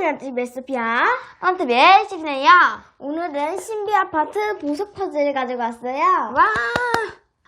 안녕하세요, 집의 스피야. 헌트비의 시그네요. 오늘은 신비 아파트 보석 퍼즐을 가지고 왔어요. 와!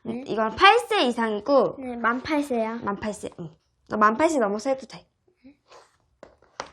이건 8세 이상이고, 네, 만 8세야. 만 8세. 응. 만 8세 넘어서 해도 돼.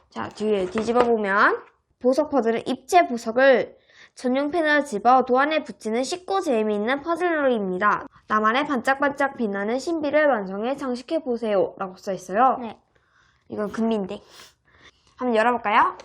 자, 뒤에 뒤집어 보면, 보석 퍼즐은 입체 보석을 전용 펜으로 집어 도안에 붙이는 쉽고 재미있는 퍼즐놀이입니다. 나만의 반짝반짝 빛나는 신비를 완성해 장식해 보세요. 라고 써 있어요. 네. 이건 금리인데. 한번 열어볼까요?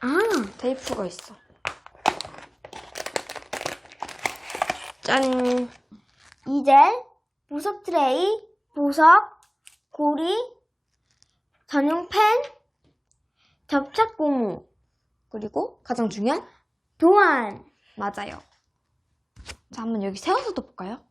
아, 테이프가 있어. 짠! 이제 보석 트레이, 보석, 고리, 전용 펜, 접착 고무, 그리고 가장 중요한 도안. 맞아요. 자, 한번 여기 세워서도 볼까요?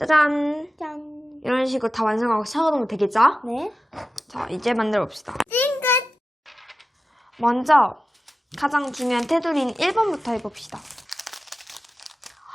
짜잔! 짠. 이런 식으로 다 완성하고 세워놓으면 되겠죠? 네. 자, 이제 만들어 봅시다. 찡긋! 먼저 가장 중요한 테두리인 1번부터 해봅시다.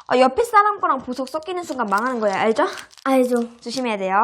아, 옆에 사람 거랑 보석 섞이는 순간 망하는 거예요. 알죠? 알죠. 조심해야 돼요.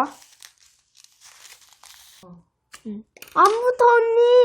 안 붙어,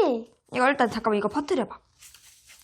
언니. 이거 일단 잠깐만 이거 퍼뜨려봐.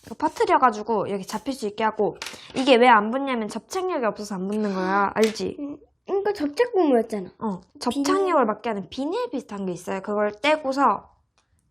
이거 퍼뜨려가지고 여기 잡힐 수 있게 하고 이게 왜 안 붙냐면 접착력이 없어서 안 붙는 거야. 알지? 음, 이거 접착 고무였잖아. 어. 접착력을 막게 하는 비닐 비슷한 게 있어요. 그걸 떼고서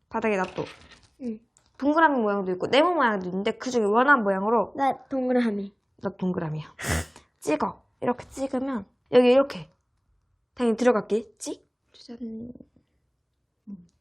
바닥에 놔둬. 응. 동그라미 모양도 있고 네모 모양도 있는데 그 중에 원하는 모양으로 나 동그라미. 나 동그라미야. 찍어. 이렇게 찍으면 여기 이렇게 당연히 들어갔겠지? 짜잔.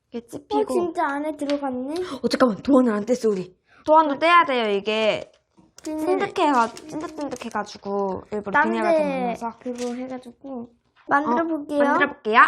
이게 어, 찝히고 진짜 안에 들어갔네. 어 잠깐만 도안을 안 뗐어 우리 도안도 떼야 돼요 이게 찐득. 찐득해가 찐득찐득해가지고 일부러 비닐 같은 거 딴데 넣어서 그거 해가지고 만들어 볼게요. 만들어 볼게요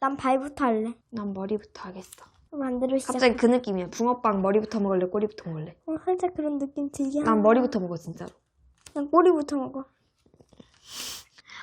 난 발부터 할래. 난 머리부터 하겠어 만들어 시작. 갑자기 그 느낌이야 붕어빵 머리부터 먹을래 꼬리부터 먹을래 어, 살짝 그런 느낌 들게. 난 머리부터 먹어 진짜로 난 꼬리부터 먹어.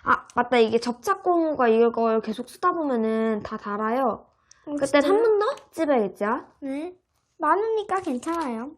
아 맞다 이게 접착고무가 이걸 계속 쓰다 보면은 다 달아요 어, 그땐 진짜요? 한번 더 찝어야겠죠 네. 많으니까 괜찮아요.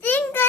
짜잔!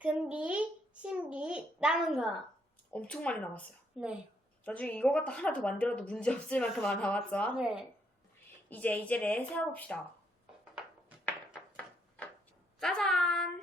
금비, 신비, 남은 거. 엄청 많이 남았어요 네. 나중에 이거 갖다 하나 더 만들어도 문제 없을 만큼 많이 남았죠 네. 이제 이제를 세워봅시다. 짜잔!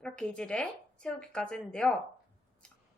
이렇게 이제를 세우기까지 했는데요.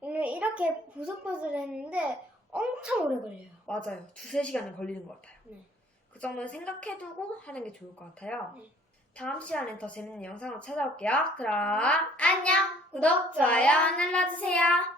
오늘 이렇게 보석 퍼즐 했는데 엄청 오래 걸려요. 맞아요. 두세 시간은 걸리는 것 같아요. 네. 그 정도는 생각해두고 하는 게 좋을 것 같아요. 네. 다음 시간엔 더 재밌는 영상으로 찾아올게요. 그럼 안녕! 구독, 좋아요 눌러주세요.